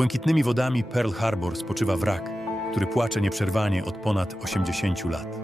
błękitnymi wodami Pearl Harbor spoczywa wrak, który płacze nieprzerwanie od ponad 80 lat.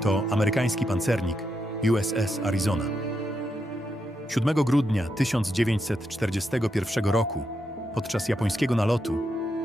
To amerykański pancernik USS Arizona. 7 grudnia 1941 roku, podczas japońskiego nalotu,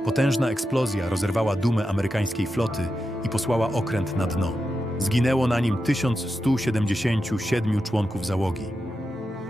potężna eksplozja rozerwała dumę amerykańskiej floty i posłała okręt na dno. Zginęło na nim 1177 członków załogi.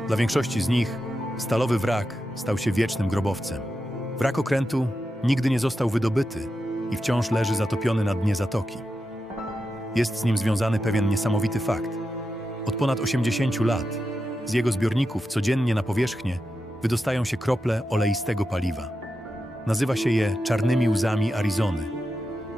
Dla większości z nich stalowy wrak stał się wiecznym grobowcem. Wrak okrętu nigdy nie został wydobyty i wciąż leży zatopiony na dnie zatoki. Jest z nim związany pewien niesamowity fakt. Od ponad 80 lat z jego zbiorników codziennie na powierzchnię wydostają się krople oleistego paliwa. Nazywa się je czarnymi łzami Arizony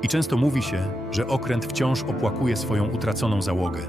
i często mówi się, że okręt wciąż opłakuje swoją utraconą załogę.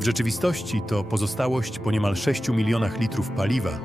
W rzeczywistości to pozostałość po niemal 6 milionach litrów paliwa,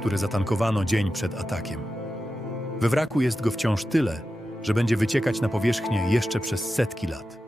które zatankowano dzień przed atakiem. We wraku jest go wciąż tyle, że będzie wyciekać na powierzchnię jeszcze przez setki lat.